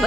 I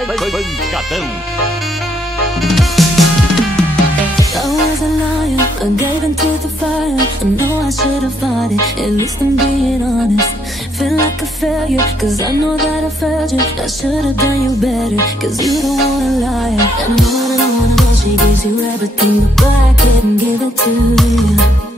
was a liar, I gave into the fire. I know I should have fought it, at least I'm being honest. Feel like a failure, cause I know that I failed you. I should have done you better, cause you don't wanna lie. I know I don't wanna go, she gives you everything, but I couldn't give it to you.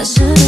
那是。